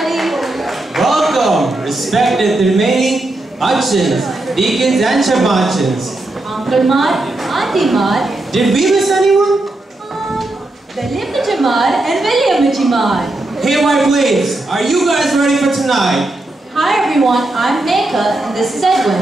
Welcome, respected remaining Achins, Deacons, and Chamachins. Uncle Mad, Auntie Mad, Did we miss anyone? um, William and William the Jamad. Hey, White Plains, are you guys ready for tonight? Hi everyone, I'm Meka and this is Edwin.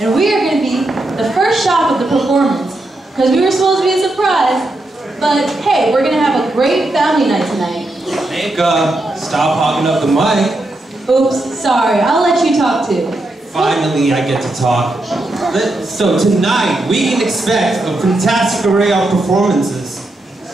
And we are going to be the first shock of the performance. Because we were supposed to be a surprise. But hey, we're going to have a great family night tonight. Uh, Mika, stop hogging up the mic. Oops, sorry, I'll let you talk too. Finally, I get to talk. So tonight, we can expect a fantastic array of performances.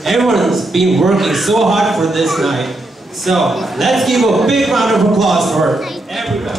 Everyone's been working so hard for this night. So, let's give a big round of applause for everyone.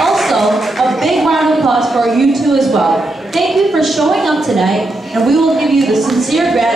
Also, a big round of applause for you two as well. Thank you for showing up tonight, and we will give you the sincere gratitude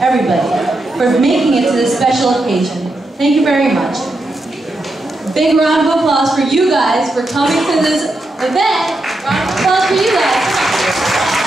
everybody, for making it to this special occasion. Thank you very much. Big round of applause for you guys for coming to this event. Round of applause for you guys.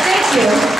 Thank you.